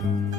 Bye.